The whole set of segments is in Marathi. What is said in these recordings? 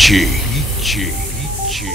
DJ, DJ, DJ,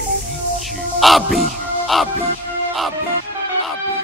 DJ. Abi, Abi, Abi, Abi.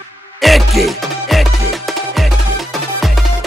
Eke, Eke, Eke, Eke,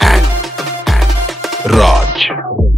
and, and. Raj.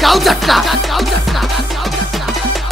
गाव झटला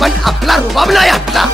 पण आपला रुबाब नाही हटला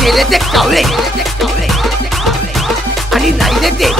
गेले ते कावळे. आणि नाही ते.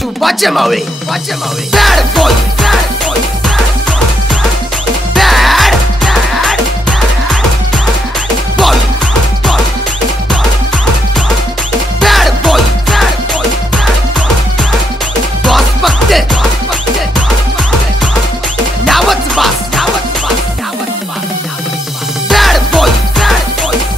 चुपाचे मावळे. चुपाचे मावळे.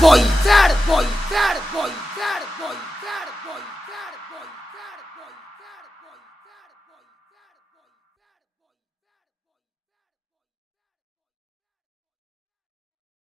boitar, boitar, boitar, boitar, boitar, boitar, boitar, boitar.